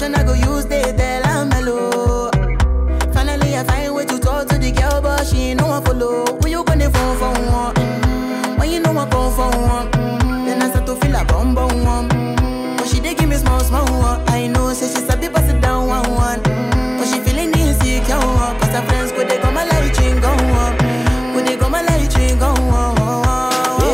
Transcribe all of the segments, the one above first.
situation, I go use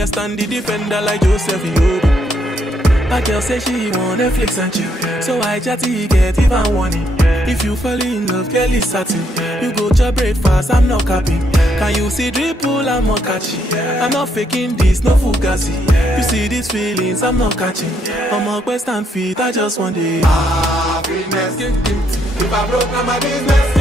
I stand the defender like Joseph Yobo. My girl say she want Netflix and chill, so I chatty get even warning. If you fall in love, girl is satin. You go to breakfast, I'm not capping. Can you see dripple, I'm not catching. I'm not faking this, no fugazi. You see these feelings, I'm not catching. I'm a quest and feet, I just want it. Happiness. If I broke, now my business.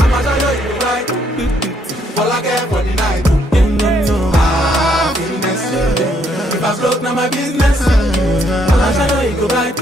I'ma show you right. All I care broke, now my business. I'ma show you you right.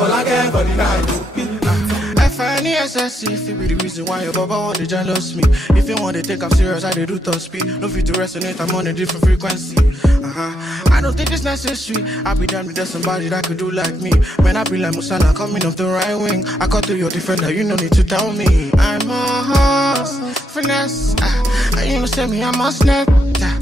All I care for the night. I find the SSC if it be the reason why your baba want to jealous me. If you want to take I'm serious, I dey do top speed. No fit to resonate, I'm on a different frequency. Uh-huh. I don't think it's necessary. I be damned if there's somebody that could do like me. Man, I be like Musala coming off the right wing. I cut through your defender, you no need to tell me. I'm a horse, finesse. Uh, you know, say me, I'm a snap. Uh,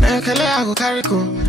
now you can let I go carry go.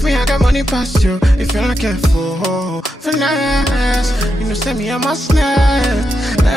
If me, I got money past you. If you're not careful, finesse. You know, say me, a you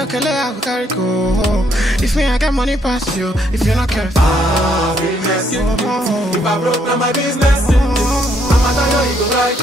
can let I go carry go. If me, I got money past you. If you're not careful, ah, Happiness. Oh, oh, oh. If I broke, now my business. I'm not gonna you you right.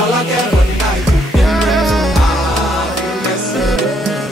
All I care for the night. Happiness. Ah,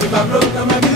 if I broke, now my business.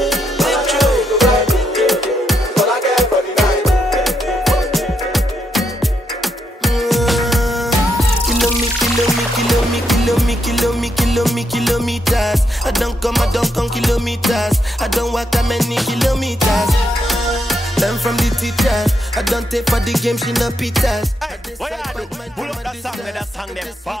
stay for the game, she no pitas. Hey, what you do? Pull up that song, that song them fire.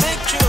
Make you.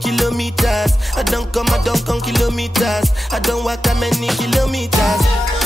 Kilometers, I don't come, I don't come kilometers. I don't walk that many kilometers.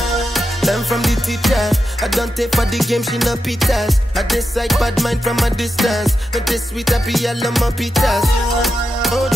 Learn from the teacher. I don't take for the game, she no pitas. I decide bad mind from a distance. But this sweet happy, I love my pitas. Oh,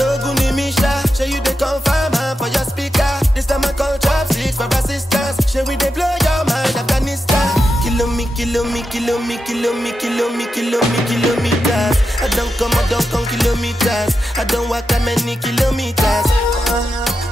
kilometers. I don't come, I don't come kilometers. I don't walk that many kilometers.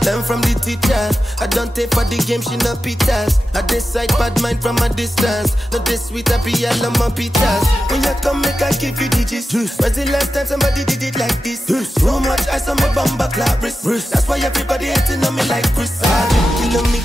Learn from the teacher. I don't take for the game, she no pitas. I decide bad mind from a distance. Not this sweet, I be all on my pitas. When you come, make I give you digits. This. Was the last time somebody did it like this? this. Too much ice on my bumper, clap wrist. That's why everybody hating on me like Chris. Uh, kilo me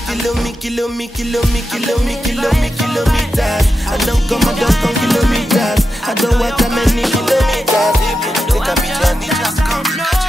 kilo me kilo me kilo me kilometers. I don't come, I don't come kilometers. I don't walk that many kilometers. Take a picture and it just comes.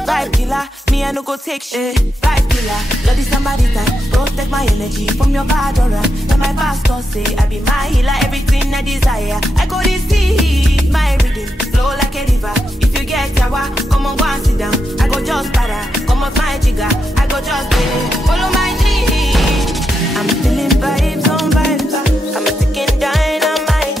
I no go take shit. Eh. Five pillar, bloody somebody time. Protect my energy from your bad aura. When my pastor say I be my healer, everything I desire. I go to see my rhythm flow like a river. If you get yawa, come on go and sit down. I go just para, come on my jigger. I go just pay. follow my dream. I'm feeling vibes on vibes. I'm a dynamite.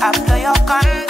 I blow your con.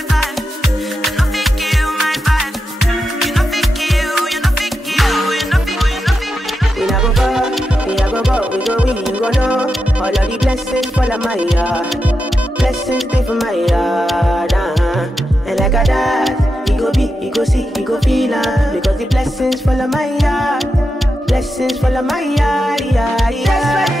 All of the blessings fall on my yard. Blessings stay for my yard. Uh-huh. And like I dance, he go be, he go see, he go feel uh, Because the blessings fall on my yard. Blessings fall on my yard. yard, yard. That's right.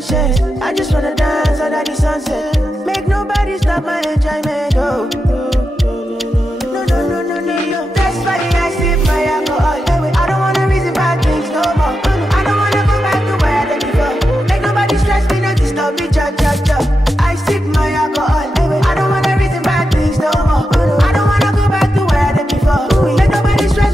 I just wanna dance under the sunset.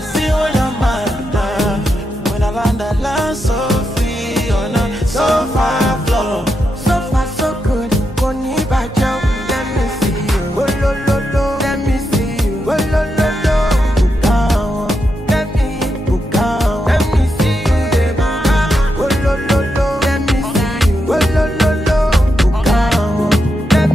feel like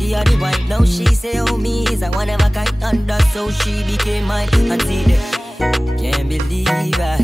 me go the wine. Now she say oh me is a one of a kind and that's she became mine. And see that can't believe I,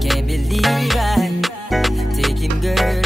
can't believe I him girl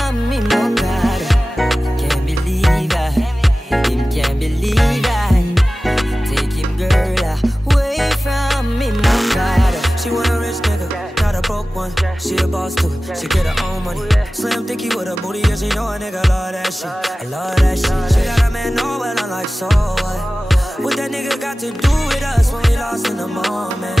boss too, she get her own money. Oh, Slim thicky with a booty, yeah, she know a nigga love that shit. I love that shit. She got a man, know well, I'm like, so what? Oh, what that nigga got to do with us when we lost in the moment?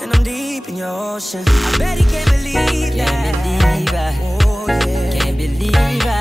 And I'm deep in your ocean. I bet he can't believe that. Can't believe I, Oh, yeah. can't believe I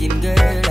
him girl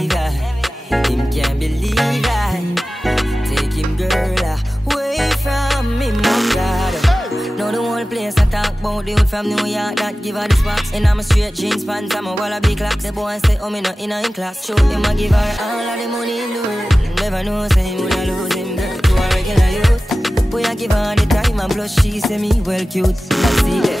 I about the youth from New York that give her the sparks. And I'm a straight jeans pants, I'm a Wallabee Clarks. The boy say, oh me not in a in class. Show him I give her all of the money in the world. Never know say him woulda lose him girl to a regular youth. Boy I give her the time and plus she say me well cute. I see that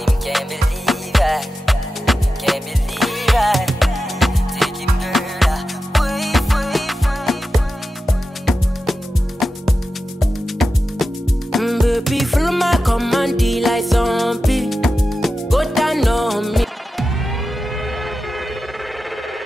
him can't believe I, can't believe I baby, follow my command, like zombie. Go down on me.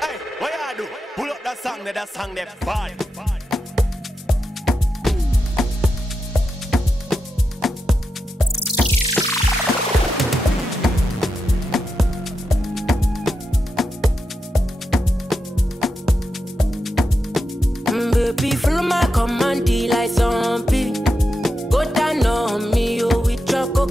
Hey, what you do? Pull up that song, that song, there, bad.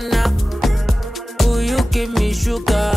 Gonna. Will you give me sugar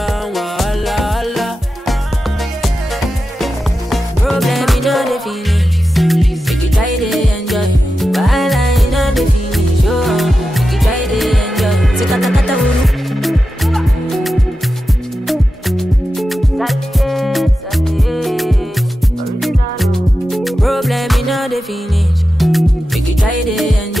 make you try it.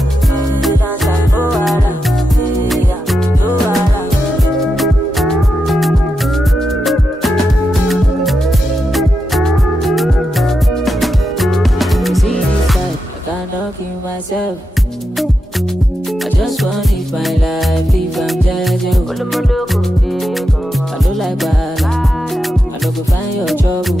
find your trouble.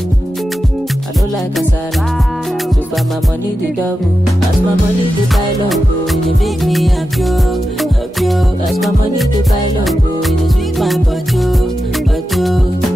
I don't like kasala. So far my money the double. As my money the buy love. oh, it make me happy, oh, happy, pure. As my money the buy love. oh, it sweet my butt, oh, butt, oh.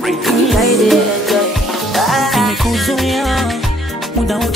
break.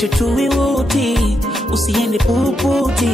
wote tuwe wote, usiende popote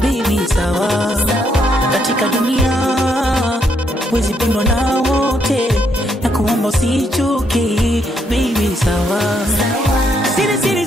bibi sawa. Katika dunia wezi pendwa na wote, na kuomba usichoke bibi sawa. Siri siri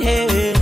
eh,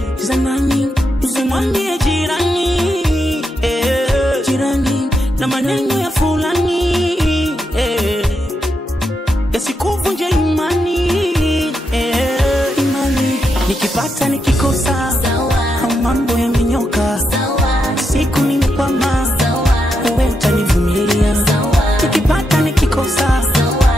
eh, na maneno ya fu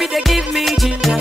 Baby, they give me ginger.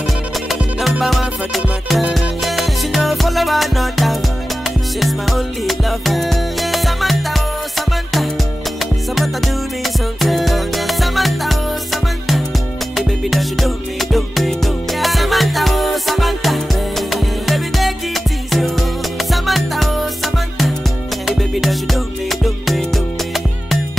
Number one for the man.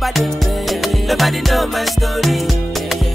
nobody. Nobody know my story.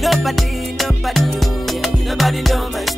Nobody, nobody, nobody know my story.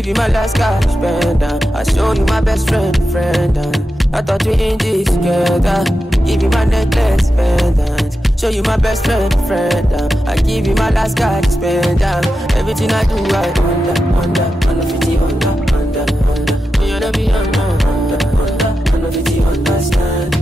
give you my last cash, spend uh, I show you my best friend, friend uh, I thought we in this together. Give you my necklace, spend pendant uh. Show you my best friend, friend uh, I give you my last cash, spend uh, Everything I do, I under, under Under 50, under, under, under. Oh, you know me, under, under, under Under 50, understand.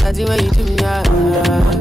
That's the way you do me, I under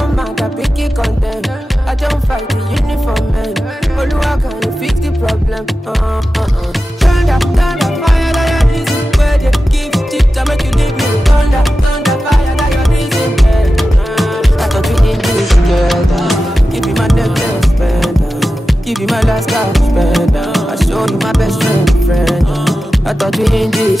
picky condemn. I don't fight the uniform men. Only Oluwa can fix the problem. Uh uh uh. Thunder, thunder, fire that your reason. Where they give shit to make you leave me. Thunder, thunder, fire that your reason. Uh-huh. I thought we in this together. Give me my necklace, better. Give me uh. my last cash, better. Uh. I show you my best friend, friend. Uh. I thought we in this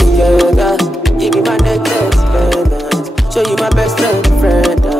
together. Give me my necklace, better. Show you my best friend, friend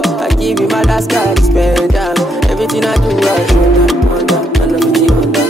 last card, spend uh. Everything I do, I under, me under, under, under.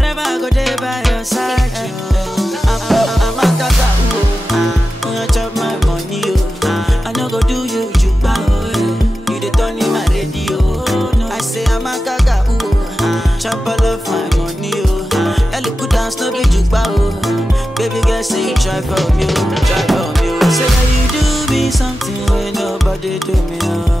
Put no be juba. Oh. Baby girl, say you try for me, oh, try for me. oh. Say that you do me something when nobody do me. Oh.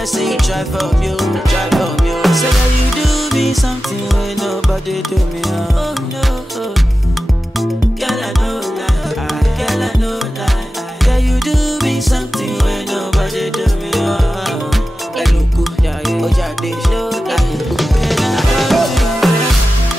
Baby girl, say you try for me. Oh. Try for me. Oh. Say that you do me something when nobody do me. Oh, no. Oh. Girl, I know lie. Girl, I know lie. Yeah, you do me something when nobody do me. Oh, Eluku, yeah, yeah. Oh, yeah, they show oh,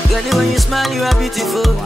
Girl, when you smile, you are beautiful.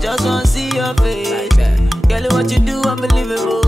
Just wanna see your face. Girl, what you do, unbelievable.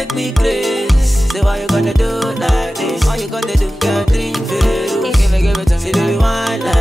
You make me crazy. Say, why you gonna do like this? Why you gonna do? Girl, drink Veru. Give it, give it to me. Say, do you want like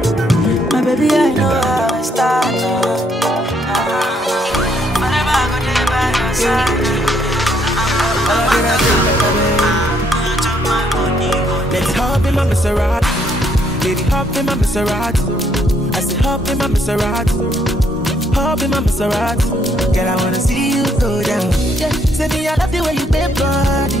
hop in my Maserati. I said, hop in my Maserati. Hop in my Maserati. Girl, I wanna see you go down. Yeah, say me, I love the way you bend body.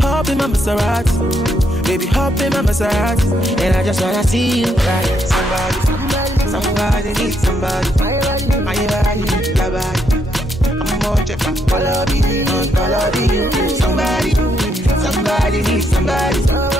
Hop in my Maserati. Baby, hop in my Maserati. And I just wanna see you ride. Somebody, somebody needs somebody. My body, my your body. I'm more check out follow me, follow me. Somebody, somebody needs somebody.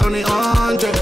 It on a hundred.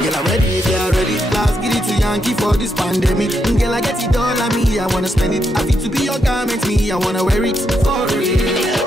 Girl, I'm ready if you're ready. Last get it to Yankee for this pandemic. Girl, I get it all on me, I wanna spend it. I fit to be your garment, me, I wanna wear it for real.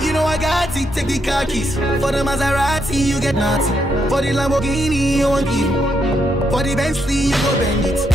You know I got it, take the car keys. For the Maserati, you get nothing. For the Lamborghini, you want give. For the Bentley, you go bend it.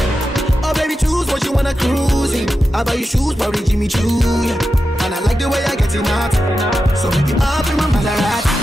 Oh baby, choose what you wanna cruise in. I buy you shoes, probably Jimmy Choo, yeah. And I like the way I get it out. So make it up in my Maserati.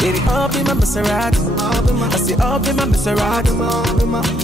Baby, up in my Maserati. I say up in my Maserati.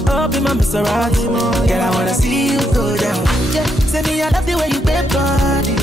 Up in my, Maserati. Girl, I wanna see you go down. Yeah, say me I love the way you bend body.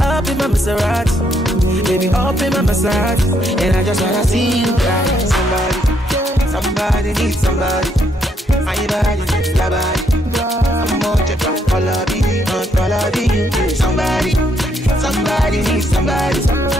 Up in my Maserati. Baby, up in my Maserati. And I just wanna see you ride. Somebody, somebody needs somebody. My body, your body. I'm more check out follow me, not follow me. Somebody, somebody needs somebody.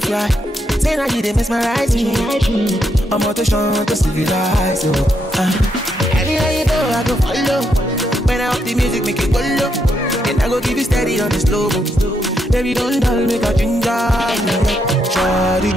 Butterfly. Say now you dey mesmerize me. I'm out to show to civilize you. Uh. Anywhere you go, I go follow. When I up the music, make it go low. And I go give you steady on the slow. Baby, don't dull, make a ginger. Shawty,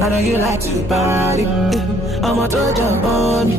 I know you like to party. I'm out to jump on me.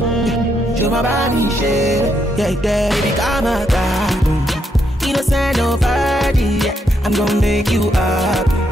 show my body shit. Yeah, yeah, baby, come on, God. Innocent nobody, yeah. I'm gonna make you happy,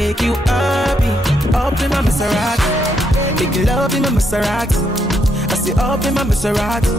make you happy. Up in my Maserati, make you love in my Maserati. I say up in my Maserati,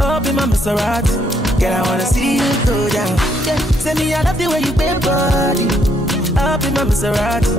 up in my Maserati. Girl, I wanna see you go down. Yeah, say me I love the way you bend body. Up in my Maserati,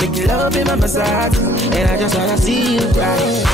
make you love in my Maserati, and I just wanna see you right.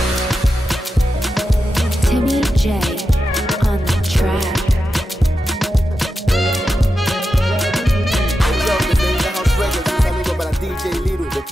Timmy J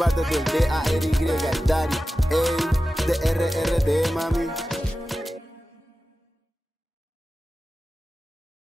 parte del D-A-R-Y, el Daddy, ey, R D mami.